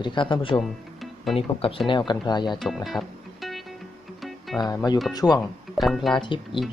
วัสดีครับท่านผู้ชม วันนี้พบกับช anel กันพลายาจกนะครับ มามาอยู่กับช่วงกันพลาทิป EP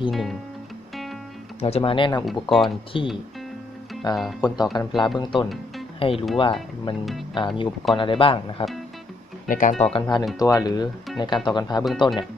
1 เราจะมาแนะนำอุปกรณ์ที่คนต่อกันพลาเบื้องต้น ให้รู้ว่ามันมีอุปกรณ์อะไรบ้างนะครับ ในการต่อกันพลาหนึ่งตัว หรือในการต่อกันพลาเบื้องต้นเนี่ย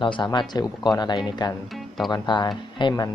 เราสามารถใช้อุปกรณ์อะไรในการต่อกันพลาให้มัน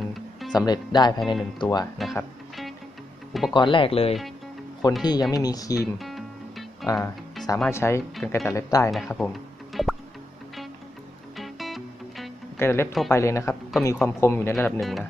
สำเร็จได้ภายในหนึ่งตัวนะครับ อุปกรณ์แรกเลย คนที่ยังไม่มีครีม สามารถใช้กรรไกรตัดเล็บได้นะครับผมกรรไกรตัดเล็บทั่วไปเลยนะครับ ก็มีความคมอยู่ในระดับหนึ่งนะ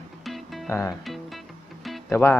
แต่ว่า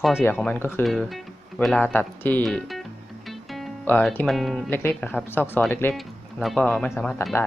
ข้อเสียของมันก็คือ เวลาตัดที่ที่มันเล็กๆนะครับซอกซอเล็กๆ เราก็ไม่สามารถตัดได้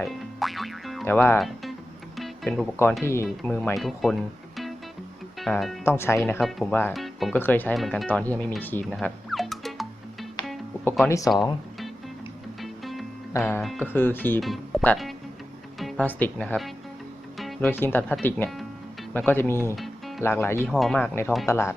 แต่ว่าเป็นอุปกรณ์ที่มือใหม่ทุกคนต้องใช้นะครับ ผมว่าผมก็เคยใช้เหมือนกันตอนที่ยังไม่มีครีมนะครับ ปกรณ์ที่2อ่าก็คือครีมตัดพลาสติกนะครับ โดยครีมตัดพลาสติกเนี่ย มันก็จะมีหลากหลายยี่ห้อมากในท้องตลาด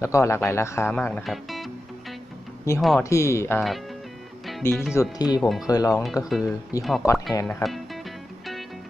แล้วก็หลากหลายราคามากนะครับ ยี่ห้อที่อ่าดีที่สุดที่ผมเคยลองก็คือยี่ห้อ God Hand นะครับ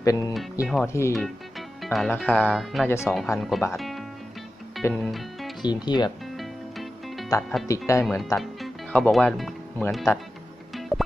เป็นยี่ห้อที่อ่าราคาน่าจะ 2,000 กว่าบาท เป็นครีมที่แบบตัดพลาสติกได้เหมือนตัด เขาบอกว่าเหมือนตัด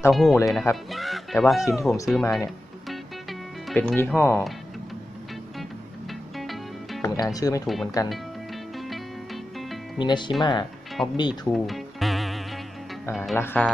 เต้าหู้เลยนะครับ แต่ว่าครีมที่ผมซื้อมาเนี่ย เป็นยี่ห้อ ผมอ่านชื่อไม่ถูกเหมือนกัน Minashima Hobby 2อ่าราคา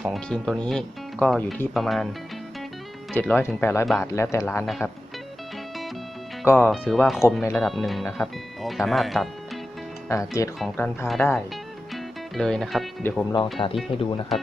ของครีมตัวนี้ก็อยู่ที่ประมาณ 700-800 บาทแล้วแต่ร้านนะครับ ก็ถือว่าคมในระดับหนึ่งนะครับสามารถตัดอ่าเจดของกันพาได้ เลยนะครับ เดี๋ยวผมลองสาธิตให้ดูนะครับ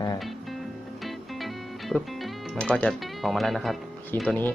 อ่าปึ๊บมันก็จะออกมาแล้วนะครับครีมตัวนี้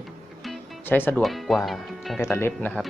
ใช้สะดวกกว่าทางไกรตัดเล็บนะครับ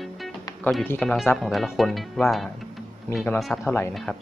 ก็อยู่ที่กำลังทรัพย์ของแต่ละคนว่ามีกำลังทรัพย์เท่าไหร่นะครับ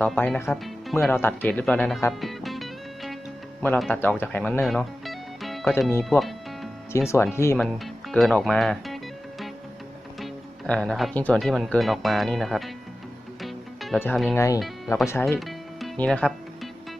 ต่อไปนะครับ เมื่อเราตัดเกรดเรียบร้อยแล้วนะครับ เมื่อเราตัดออกจากแผงลันเนอร์เนาะก็จะมีพวกชิ้นส่วนที่มันเกินออกมา นะครับชิ้นส่วนที่มันเกินออกมานี่นะครับ เราจะทำยังไงเราก็ใช้นี่นะครับ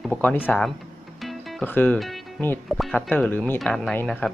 อุปกรณ์ที่ 3 ก็คือมีดคัตเตอร์ หรือมีดอาร์ตไนท์นะครับ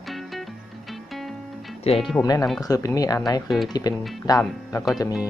ที่ที่ผมแนะนำก็คือเป็นมีดอาร์ตไนท์คือที่เป็นด้ามแล้วก็จะมี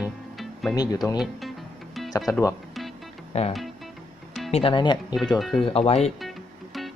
ใบมีดอยู่ตรงนี้ จับสะดวกอ่ามีดอาร์ตไนท์เนี่ยมีประโยชน์คือเอาไว้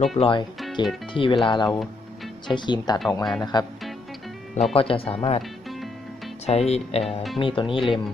ลบรอยเกรดที่เวลาเราใช้ครีมตัดออกมานะครับ เราก็จะสามารถ ใช้มีดตัวนี้เล็ม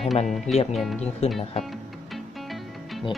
ให้มันเรียบเนียนยิ่งขึ้นนะครับ นี่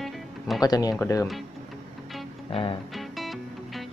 มันก็จะเนียนกว่าเดิม อ่า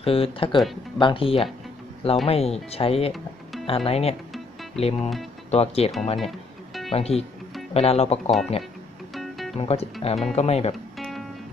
คือถ้าเกิดบางทีอะเราไม่ใช้อาร์ไนท์เนี่ยเล็มตัวเกรดของมันเนี่ย บางทีเวลาเราประกอบเนี่ย มันก็อ่ามันก็ไม่แบบ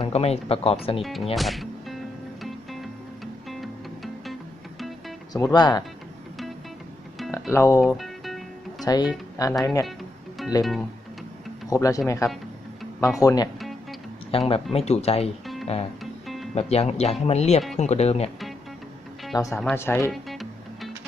มันก็ไม่ประกอบสนิทอย่างเงี้ยครับ สมมุติว่า เราใช้อาไนท์เนี่ยเล็มครบแล้วใช่ไหมครับ บางคนเนี่ยยังแบบไม่จุใจอ่าแบบยังอยากให้มันเรียบขึ้นกว่าเดิมเนี่ย เราสามารถใช้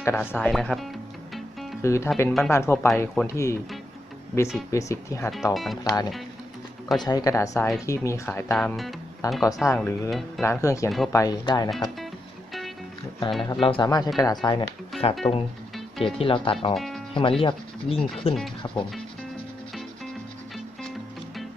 กระดาษทรายนะครับ คือถ้าเป็นบ้านๆทั่วไปคนที่เบสิกเบสิกที่หัดต่อกันพลาเนี่ย ก็ใช้กระดาษทรายที่มีขายตามร้านก่อสร้างหรือร้านเครื่องเขียนทั่วไปได้นะครับอ่านะครับ เราสามารถใช้กระดาษทรายเนี่ยขัดตรง เกรดที่เราตัดออกให้มันเรียบยิ่งขึ้นครับผม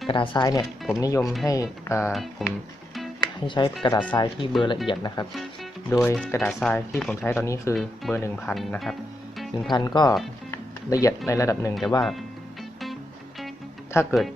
กระดาษทรายเนี่ยผมนิยมให้ผมให้ใช้กระดาษทรายที่เบอร์ละเอียดนะครับ โดยกระดาษทรายที่ผมใช้ตอนนี้คือเบอร์ 1000 นะครับ 1000 ก็ละเอียดในระดับหนึ่งแต่ว่า ถ้าเกิด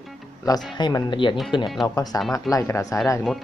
เราให้มันละเอียดยิ่งขึ้นเนี่ยเราก็สามารถไล่กระดาษทรายได้สมมติ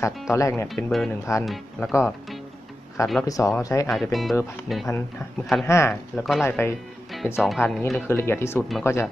ขัดตอนแรกเนี่ยเป็นเบอร์ 1000 แล้วก็ ขัดรอบที่2เราใช้อาจจะเป็นเบอร์1,000 1,500แล้วก็ไล่ไปเป็น 2,000อย่างนี้เลยคือละเอียดที่สุดมันก็จะ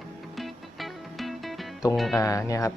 ตรงอ่าเนี่ยครับ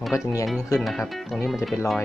มันก็จะเนียนยิ่งขึ้นนะครับ ตรงนี้มันจะเป็นรอย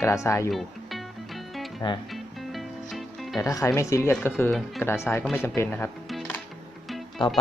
กระดาษทรายอยู่อ่าแต่ถ้าใครไม่ซีเรียสก็คือกระดาษทรายก็ไม่จำเป็นนะครับ ต่อไป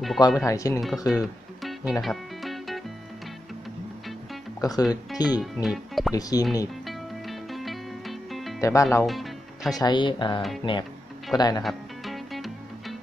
อุปกรณ์พื้นฐานอีกชิ้นหนึ่งก็คือนี่นะครับ ก็คือที่หนีบหรือครีมหนีบ แต่บ้านเราถ้าใช้แหนบก็ได้นะครับ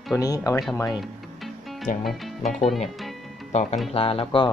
ตัวนี้เอาไว้ทำไม อย่างบางคนเนี่ยต่อกันพลาแล้วก็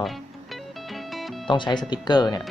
ต้องใช้สติกเกอร์เนี่ย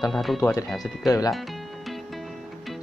กันพลาทุกตัวจะแถมสติกเกอร์อยู่แล้ว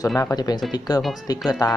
ส่วนมากก็จะเป็นสติกเกอร์พวกสติกเกอร์ตา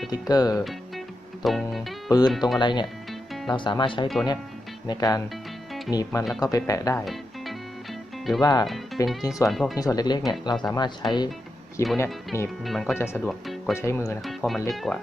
สติกเกอร์ตรงปืนตรงอะไรเนี่ย เราสามารถใช้ตัวเนี้ยในการหนีบมันแล้วก็ไปแปะได้ หรือว่าเป็นชิ้นส่วนพวกชิ้นส่วนเล็กๆเนี่ยเราสามารถใช้ ครีมพวกเนี้ยหนีบมันก็จะสะดวกกว่าใช้มือนะครับเพราะมันเล็กกว่า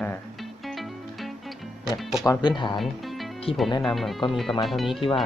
อ่าเนี่ยอุปกรณ์พื้นฐานที่ผมแนะนำก็มีประมาณเท่านี้ที่ว่า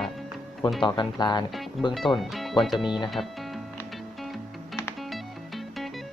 คนต่อกันปลาเบื้องต้นควรจะมีนะครับ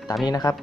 ตามนี้นะครับ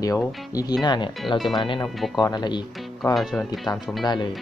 เดี๋ยว EP หน้าเนี่ยเราจะมาแนะนำอุปกรณ์อะไรอีก ก็เชิญติดตามชมได้เลย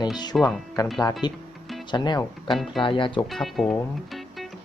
ในช่วงกันปลาทิปช n แนลกันปลายาจกครับผม